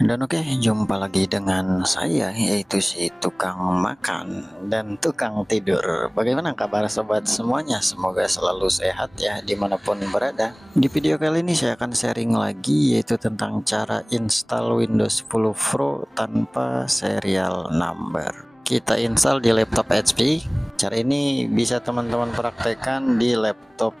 Dan oke, jumpa lagi dengan saya yaitu si tukang makan dan tukang tidur. Bagaimana kabar sobat semuanya? Semoga selalu sehat ya di mana pun berada. Di video kali ini saya akan sharing lagi yaitu tentang cara install Windows 10 Pro tanpa serial number. Kita install di laptop HP. Cara ini bisa teman-teman praktekkan di laptop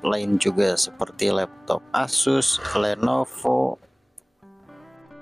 lain juga seperti laptop Asus, Lenovo,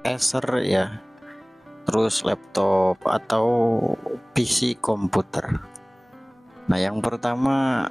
Acer ya. Terus laptop atau PC komputer. Nah yang pertama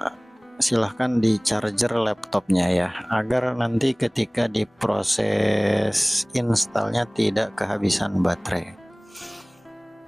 silahkan di charger laptopnya ya. Agar nanti ketika diproses installnya tidak kehabisan baterai.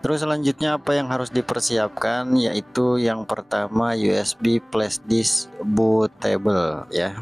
Terus selanjutnya apa yang harus dipersiapkan? Yaitu yang pertama USB flash disk bootable ya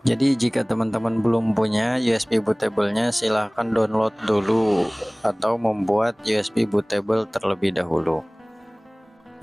jadi jika teman-teman belum punya USB bootable-nya silahkan download dulu atau membuat USB bootable terlebih dahulu.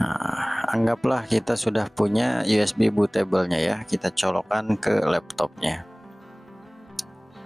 Nah, anggaplah kita sudah punya USB bootable-nya ya, kita colokkan ke laptopnya.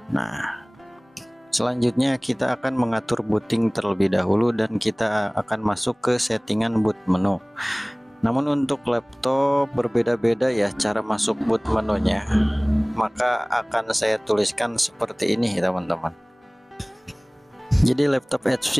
Nah, selanjutnya kita akan mengatur booting terlebih dahulu dan kita akan masuk ke settingan boot menu. Namun untuk laptop berbeda-beda ya cara masuk boot menunya maka akan saya tuliskan seperti ini teman-teman. Jadi laptop HP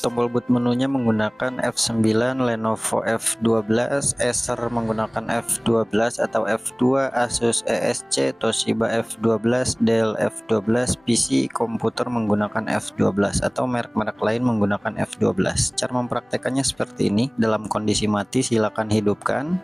tombol boot menunya menggunakan F9 Lenovo F12 Acer menggunakan F12 atau F2 Asus ESC Toshiba F12 Dell F12 PC komputer menggunakan F12 atau merek-merek lain menggunakan F12 cara mempraktekannya seperti ini. Dalam kondisi mati silakan hidupkan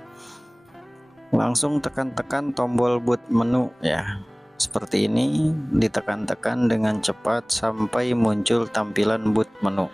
langsung tekan-tekan tombol boot menu ya. Seperti ini ditekan-tekan dengan cepat sampai muncul tampilan boot menu.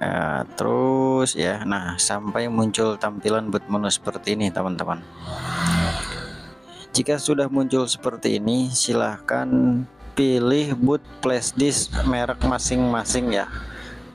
Nah, terus ya. Nah sampai muncul tampilan boot menu seperti ini teman-teman. Jika sudah muncul seperti ini silahkan pilih boot flash disk merek masing-masing ya.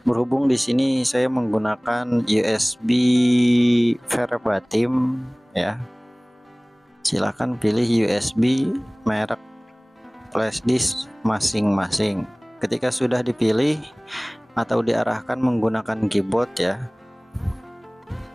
Berhubung di sini saya menggunakan USB verbatim ya. Silahkan pilih USB merek flash disk masing-masing. Ketika sudah dipilih atau diarahkan menggunakan keyboard ya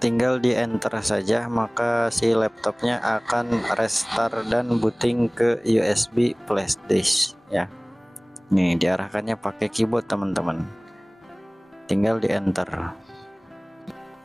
tinggal di enter saja maka si laptopnya akan restart dan booting ke USB flash disk ya. Nih diarahkannya pakai keyboard teman-teman. Tinggal di enter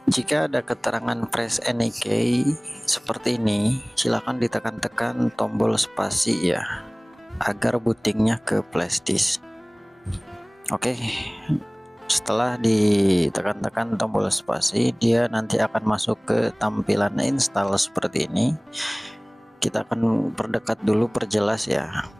jika ada keterangan press any key seperti ini silahkan ditekan-tekan tombol spasi ya agar bootingnya ke flash disk. Oke setelah ditekan-tekan tombol spasi dia nanti akan masuk ke tampilan install seperti ini. Kita akan perdekat dulu perjelas ya.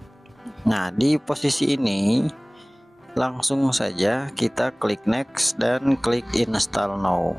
Nah di posisi ini langsung saja kita klik next dan klik install now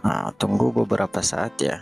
nah tunggu beberapa saat ya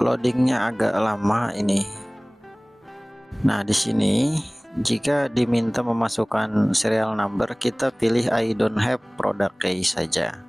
loadingnya agak lama ini nah di sini jika diminta memasukkan serial number kita pilih I don't have product key saja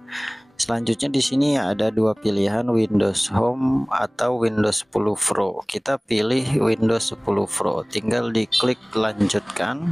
Selanjutnya di sini ada dua pilihan Windows Home atau Windows 10 Pro. Kita pilih Windows 10 Pro. Tinggal diklik lanjutkan.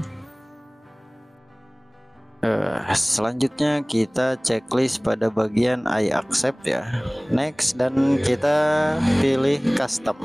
Uh, selanjutnya kita checklist pada bagian I accept ya. Next dan kita pilih custom.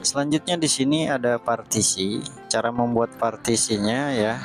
Selanjutnya di sini ada partisi. Cara membuat partisinya ya.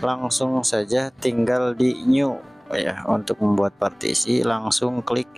Langsung saja tinggal di new ya untuk membuat partisi langsung klik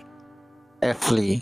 Fli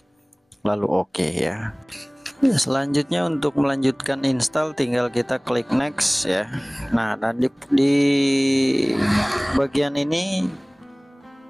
lalu oke okay, ya selanjutnya untuk melanjutkan install tinggal kita klik next ya. Nah dan di, di bagian ini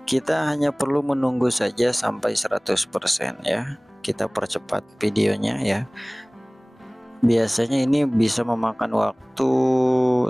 kita hanya perlu menunggu saja sampai 100% ya. Kita percepat videonya ya. Biasanya ini bisa memakan waktu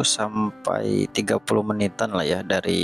sampai 30 menitan lah ya. Dari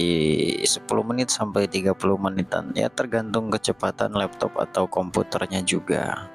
10 menit sampai 30 menitan ya. Tergantung kecepatan laptop atau komputernya juga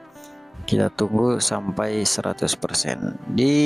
kita tunggu sampai 100% di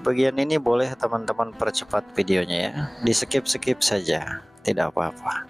bagian ini boleh teman-teman percepat videonya ya. Di skip-skip saja tidak apa-apa.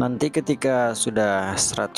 Nanti ketika sudah 100%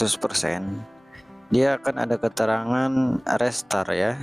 dia akan ada keterangan restart ya.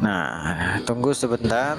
Nah tunggu sebentar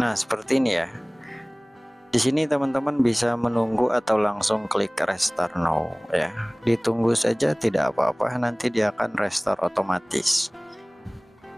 nah seperti ini ya. Di sini teman-teman bisa menunggu atau langsung klik restart now ya. Ditunggu saja tidak apa-apa. Nanti dia akan restart otomatis.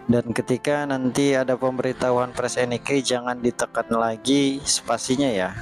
Dan ketika nanti ada pemberitahuan press any key jangan ditekan lagi spasinya ya.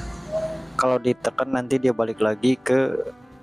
Kalau ditekan nanti dia balik lagi ke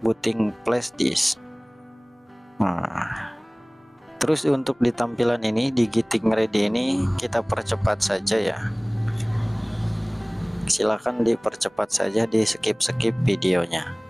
booting flash disk. Nah. Terus untuk di tampilan ini di getting ready ini kita percepat saja ya silahkan dipercepat saja di skip-skip videonya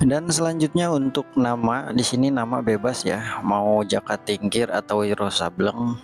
Dan selanjutnya untuk nama di sini nama bebas ya, mau Jaka Tingkir atau Wiro Sableng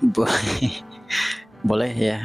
boleh ya.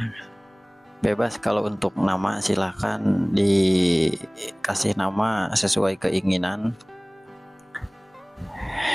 Bebas kalau untuk nama silahkan dikasih nama sesuai keinginan.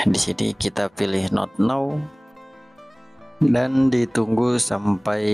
Di sini kita pilih not now dan ditunggu sampai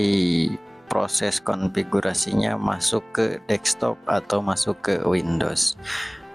proses konfigurasinya masuk ke desktop atau masuk ke Windows.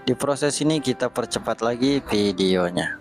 Di proses ini kita percepat lagi videonya.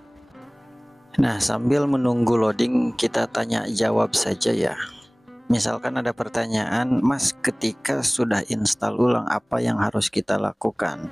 Nah, sambil menunggu loading, kita tanya jawab saja ya. Misalkan ada pertanyaan, Mas, ketika sudah install ulang, apa yang harus kita lakukan?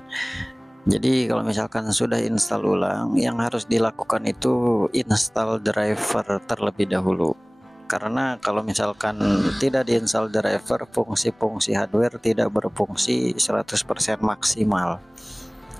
Jadi, kalau misalkan sudah install ulang, yang harus dilakukan itu install driver terlebih dahulu. Karena kalau misalkan tidak diinstal driver, fungsi-fungsi hardware tidak berfungsi 100% maksimal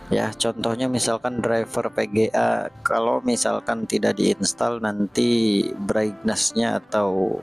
ya contohnya misalkan driver PGA kalau misalkan tidak diinstal nanti brightnessnya atau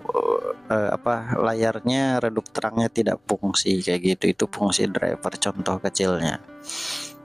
uh, apa layarnya redup terangnya tidak fungsi kayak gitu. Itu fungsi driver contoh kecilnya.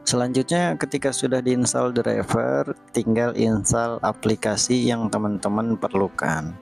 Selanjutnya ketika sudah diinstal driver tinggal install aplikasi yang teman-teman perlukan.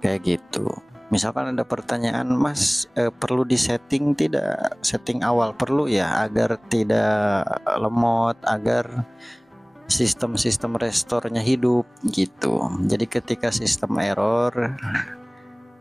Kayak gitu misalkan ada pertanyaan Mas eh, perlu disetting tidak? Setting awal perlu ya agar tidak lemot agar sistem-sistem restornya hidup gitu. Jadi ketika sistem error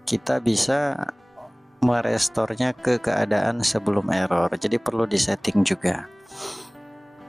kita bisa merestornya ke keadaan sebelum error. Jadi perlu disetting juga.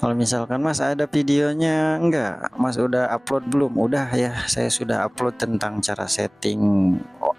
Kalau misalkan mas ada videonya enggak? Mas udah upload belum? Udah ya saya sudah upload tentang cara setting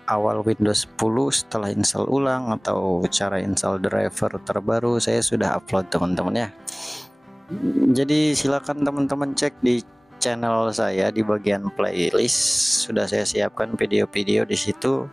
awal Windows 10 setelah install ulang atau cara install driver terbaru saya sudah upload teman-teman ya. Jadi silakan teman-teman cek di channel saya di bagian playlist. Sudah saya siapkan video-video di situ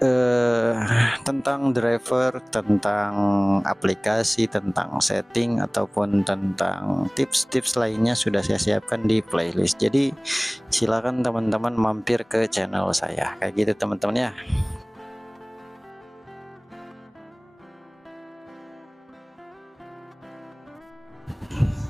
eh, tentang driver, tentang aplikasi, tentang setting ataupun tentang tips-tips lainnya sudah saya siapkan di playlist. Jadi silakan teman-teman mampir ke channel saya. Kayak gitu teman-teman ya.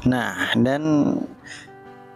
Nah, dan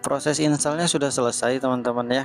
proses installnya sudah selesai teman-teman ya.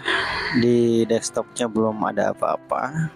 Di desktopnya belum ada apa-apa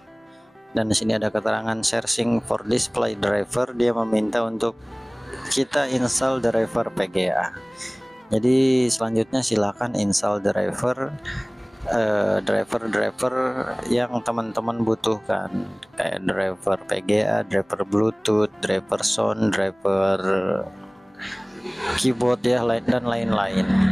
dan di sini ada keterangan searching for display driver. Dia meminta untuk kita install driver PGA jadi selanjutnya silakan install driver uh, driver-driver yang teman-teman butuhkan. Kayak driver PGA, driver Bluetooth, driver sound, driver keyboard ya dan lain-lain.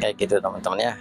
Kayak gitu teman-teman ya.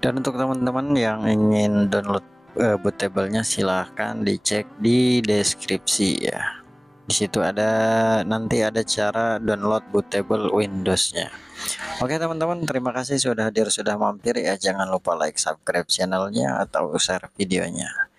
Dan untuk teman-teman yang ingin download uh, bootable-nya silahkan dicek di deskripsi ya. Di situ ada nanti ada cara download bootable Windows-nya. Oke teman-teman, terima kasih sudah hadir sudah mampir ya. Jangan lupa like, subscribe channelnya atau share videonya.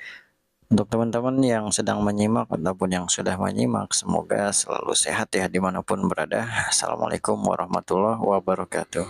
Untuk teman-teman yang sedang menyimak ataupun yang sudah menyimak, semoga selalu sehat ya di mana pun berada. Assalamualaikum warahmatullahi wabarakatuh.